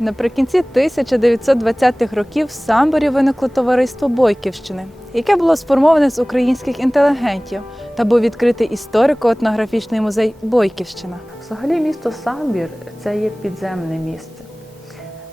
Наприкінці 1920-х років в Самборі виникло товариство Бойківщини, яке було сформоване з українських інтелігентів та був відкритий історико-етнографічний музей Бойківщина. Взагалі місто Самбір це є підземне місце.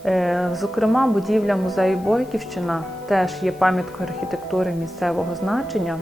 Е, Зокрема, будівля музею Бойківщина теж є пам'яткою архітектури місцевого значення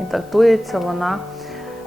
і датується вона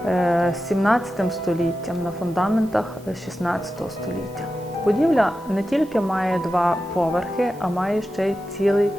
е, 17 століттям на фундаментах 16 століття. Будівля не тільки має два поверхи, а має ще й цілий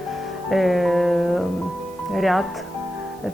е, ряд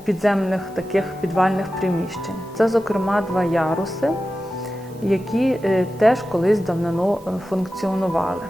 підземних таких підвальних приміщень. Це, зокрема, два яруси, які е, теж колись давнину е, функціонували.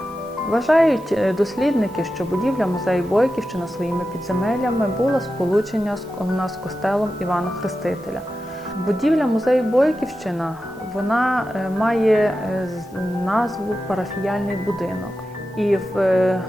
Вважають е, дослідники, що будівля музею Бойківщина своїми підземеллями була сполучення з- костелом Івана Хрестителя. Будівля музею Бойківщина вона е, має е, назву парафіяльний будинок. І в е,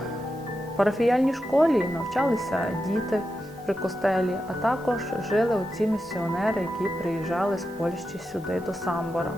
парафіяльній школі навчалися діти при костелі, а також жили оці місіонери, які приїжджали з Польщі сюди до Самбора.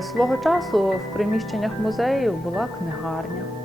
Свого часу в приміщеннях музеїв була книгарня.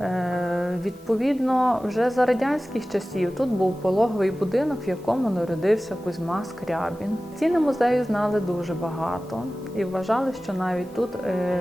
Е, Відповідно, вже за радянських часів тут був пологовий будинок, в якому народився Кузьма Скрябін. Ціни музею знали дуже багато і вважали, що навіть тут е,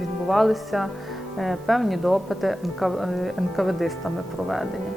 відбувалися е, певні допити НК- НКВДистами проведені.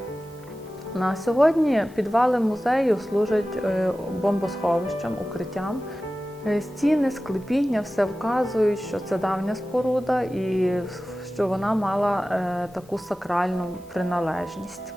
На сьогодні підвали музею служать бомбосховищем, укриттям. Е, Стіни, склепіння все вказують, що це давня споруда і що вона мала е, таку сакральну приналежність.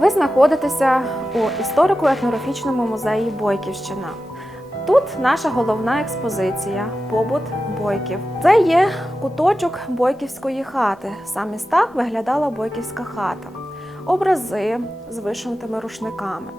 Ви знаходитеся у історико-етнографічному музеї Бойківщина. Тут наша головна експозиція Побут Бойків. Це є куточок бойківської хати. Саме так виглядала бойківська хата. Образи з вишитими рушниками,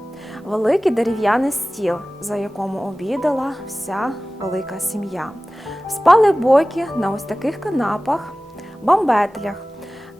великий дерев'яний стіл, за якому обідала вся велика сім'я. Спали бойки на ось таких канапах, бамбетлях.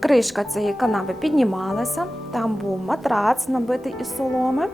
Кришка цієї канапи піднімалася, там був матрац, набитий із соломи.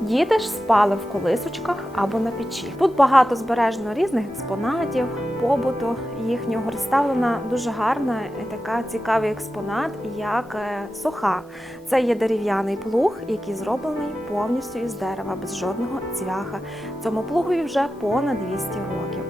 Діти ж спали в колисочках або на печі. Тут багато збережено різних експонатів, побуту їхнього. Представлена дуже гарна і така цікавий експонат, як е, соха. Це є дерев'яний плуг, який зроблений повністю із дерева, без жодного цвяха. Цьому плугові вже понад 200 років.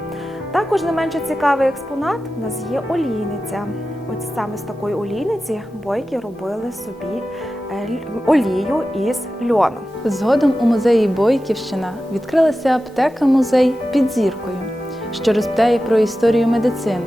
Також не менше цікавий експонат у нас є олійниця. Ось саме з такої олійниці бойки робили собі е, олію із льону. Згодом у музеї Бойківщина відкрилася аптека-музей під зіркою, що розповідає про історію медицини.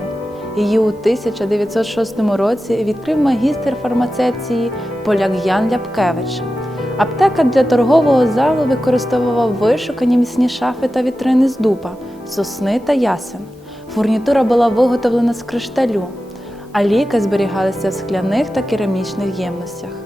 Її у 1906 році відкрив магістр фармацевції поляк Ян Ляпкевич. Аптека для торгового залу використовувала вишукані міцні шафи та вітрини з дуба, сосни та ясен. Фурнітура була виготовлена з кришталю, а ліки зберігалися в скляних та керамічних ємностях.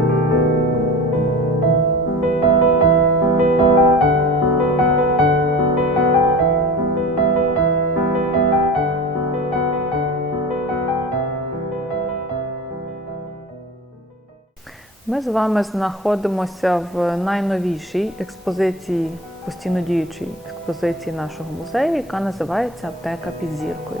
Вами знаходимося в найновішій експозиції, постійно діючій експозиції нашого музею, яка називається Аптека під зіркою.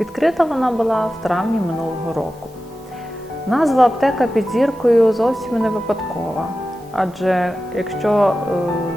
Відкрита вона була в травні минулого року. Назва аптека під зіркою зовсім не випадкова. Адже якщо е,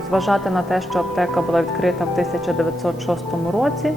зважати на те, що аптека була відкрита в 1906 році,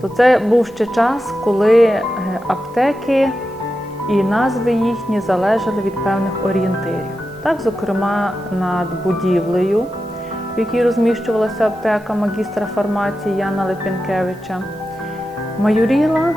то це був ще час, коли е, аптеки і назви їхні залежали від певних орієнтирів. Так, зокрема, над будівлею, в якій розміщувалася аптека магістра фармації Яна Липінкевича, майоріла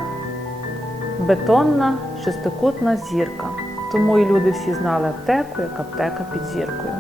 бетонна шестикутна зірка. Тому і люди всі знали аптеку як аптека під зіркою.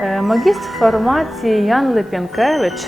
Е, Магістр фармації Ян Лип'янкевич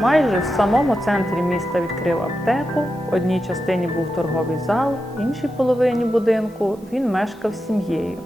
майже в самому центрі міста відкрив аптеку. В одній частині був торговий зал, в іншій половині будинку він мешкав з сім'єю.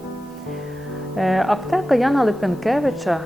Е, Аптека Яна Липенкевича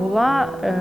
була е,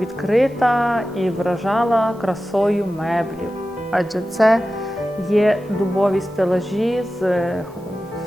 відкрита і вражала красою меблів, адже це є дубові стелажі з е,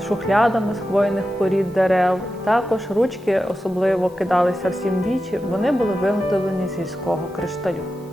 шухлядами з хвойних порід дерев. Також ручки особливо кидалися всім вічі, вони були виготовлені з гірського кришталю.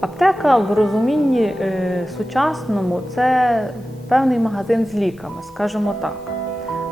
Аптека в розумінні е, сучасному це певний магазин з ліками, скажімо так.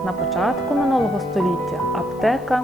На початку минулого століття аптека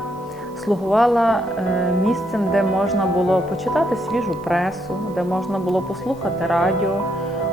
слугувала е, місцем, де можна було почитати свіжу пресу, де можна було послухати радіо,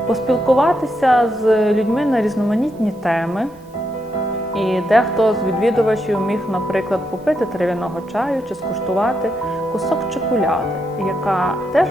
поспілкуватися з людьми на різноманітні теми. І дехто з відвідувачів міг, наприклад, попити трав'яного чаю чи скуштувати кусок чоколяди, яка теж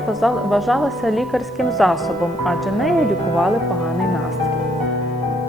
вважалася лікарським засобом, адже нею лікували поганий настрій.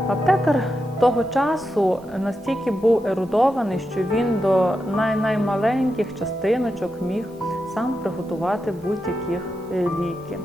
Аптекар того часу настільки був ерудований, що він до най- наймаленьких частиночок міг сам приготувати будь-яких е, ліки.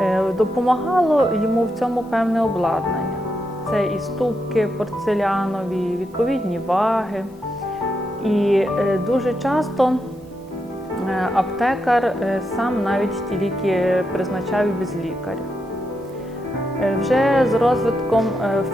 Е, Допомагало йому в цьому певне обладнання. Це і ступки порцелянові, відповідні ваги. І е, дуже часто е, аптекар е, сам навіть ті ліки призначав і без лікаря. Вже з розвитком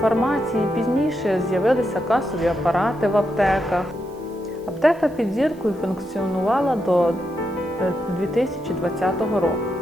фармації пізніше з'явилися касові апарати в аптеках. Аптека під зіркою функціонувала до е, 2020 року.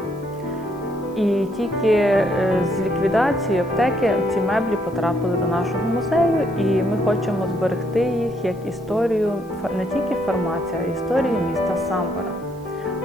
І тільки е, з ліквідацією аптеки ці меблі потрапили до нашого музею, і ми хочемо зберегти їх як історію не тільки фармація, а історію міста Самбора.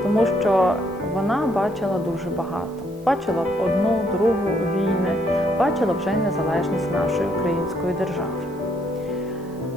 Тому що вона бачила дуже багато. Бачила одну, другу війни, бачила вже незалежність нашої української держави.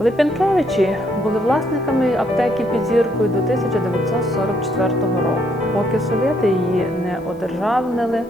Липянкевичі були власниками аптеки під зіркою до 1944 року, поки совєти її не одержавнили.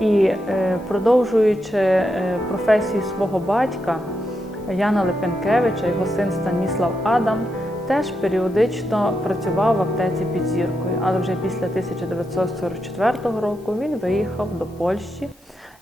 І е, продовжуючи е, професію свого батька Яна Липянкевича, його син Станіслав Адам теж періодично працював в аптеці під зіркою, але вже після 1944 року він виїхав до Польщі,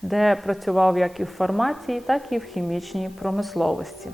де працював як і в фармації, так і в хімічній промисловості.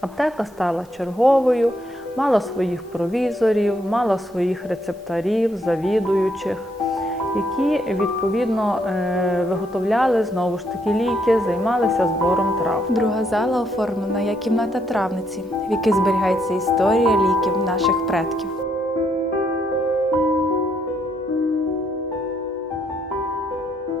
Аптека стала черговою, мала своїх провізорів, мала своїх рецептарів, завідуючих, які відповідно е, виготовляли знову ж таки ліки, займалися збором трав. Друга зала оформлена як кімната травниці, в якій зберігається історія ліків наших предків.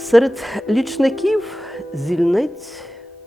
Серед лічників зільниць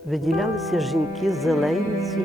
виділялися жінки-зелейниці,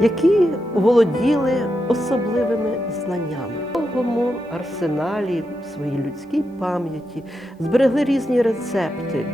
які володіли особливими знаннями. В довгому арсеналі своїй людській пам'яті зберегли різні рецепти.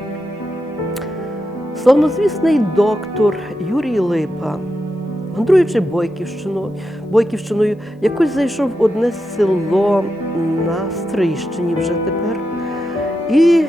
Славнозвісний доктор Юрій Липа, мандруючи Бойківщиною, Бойківщиною, якось зайшов в одне село на Стрийщині вже тепер. І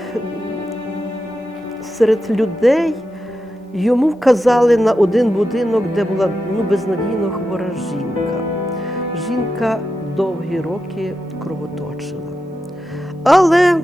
серед людей йому вказали на один будинок, де була ну, безнадійно хвора жінка. Жінка довгі роки кровоточила. Але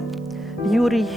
Юрій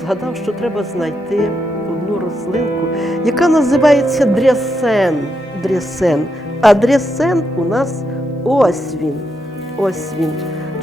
згадав, що треба знайти одну рослинку, яка називається дрясен. дрясен. А дрясен у нас ось він. Ось він.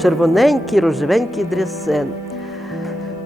Червоненький, рожевенький дрясен.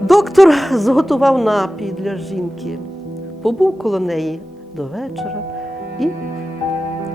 Доктор зготував напій для жінки, побув коло неї до вечора, і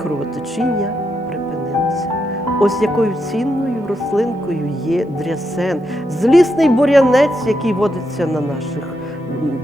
кровотечіння припинилося. Ось якою цінною рослинкою є дрясен, злісний бур'янець, який водиться на наших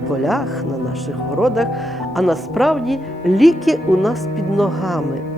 полях, на наших городах, а насправді ліки у нас під ногами.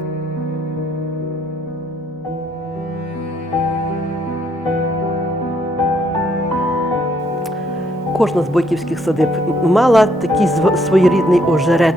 Кожна з бойківських садиб мала такий своєрідний ожерет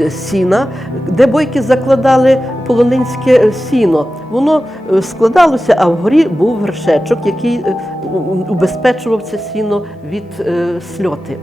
е, сіна, де бойки закладали полонинське сіно. Воно е, складалося, а вгорі був вершечок, який е, убезпечував це сіно від е, сльоти.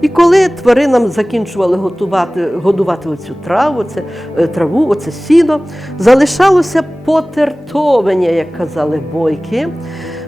І коли тваринам закінчували готувати, годувати оцю траву, це, е, траву, оце сіно, залишалося потертовання, як казали бойки.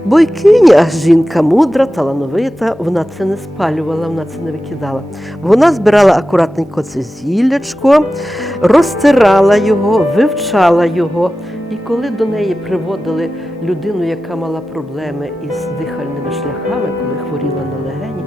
Бойкиня, жінка мудра, талановита, вона це не спалювала, вона це не викидала. Вона збирала акуратненько це зіллячко, розтирала його, вивчала його. І коли до неї приводили людину, яка мала проблеми із дихальними шляхами, коли хворіла на легені,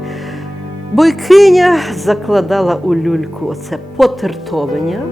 бойкиня закладала у люльку оце потертовання,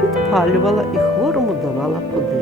підпалювала і хворому давала подихати.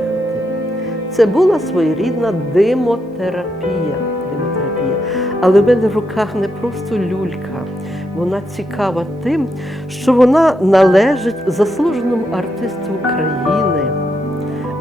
Це була своєрідна димотерапія. димотерапія. Але в мене в руках не просто люлька. Вона цікава тим, що вона належить заслуженому артисту України,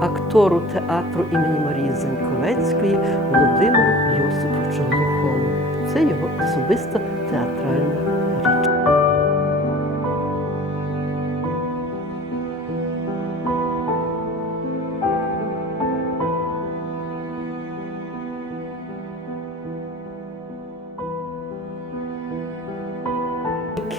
актору театру імені Марії Заньковецької Володимиру Йосиповичу Глухому. Це його особиста театральна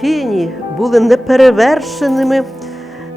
Кині були неперевершеними,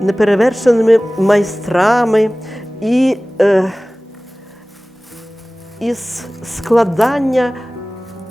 неперевершеними майстрами і е, із складання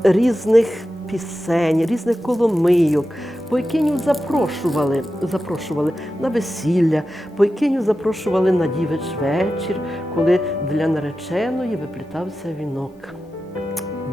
різних пісень, різних коломийок. Бойкиню запрошували, запрошували на весілля, бойкиню запрошували на дівич вечір, коли для нареченої виплітався вінок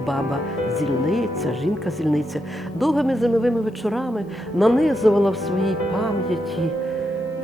баба зільниця, жінка зільниця, довгими зимовими вечорами нанизувала в своїй пам'яті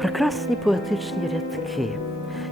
прекрасні поетичні рядки.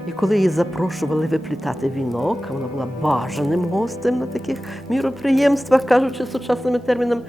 І коли її запрошували виплітати вінок, а вона була бажаним гостем на таких міроприємствах, кажучи сучасними термінами,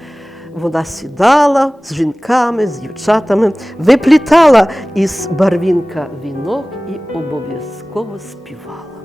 вона сідала з жінками, з дівчатами, виплітала із барвінка вінок і обов'язково співала.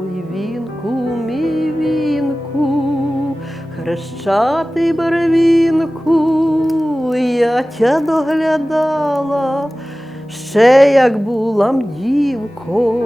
Ой, вінку, мій вінку, хрещатий барвінку, я тя доглядала, ще як була дівко,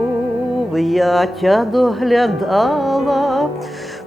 я тя доглядала,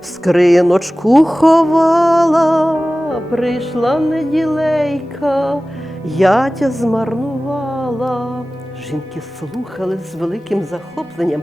в скриночку ховала, прийшла неділейка, я тя змарнувала. Жінки слухали з великим захопленням.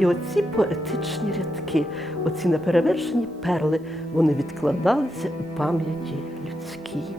І оці поетичні рядки, оці неперевершені перли, вони відкладалися у пам'яті людській.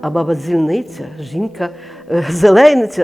А баба зільниця, жінка е,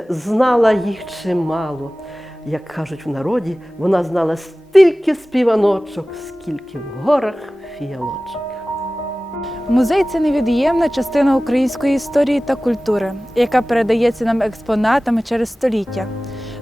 знала їх чимало. Як кажуть в народі, вона знала стільки співаночок, скільки в горах фіалочок. Музей це невід'ємна частина української історії та культури, яка передається нам експонатами через століття.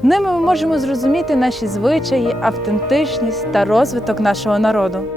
Ними ми можемо зрозуміти наші звичаї, автентичність та розвиток нашого народу.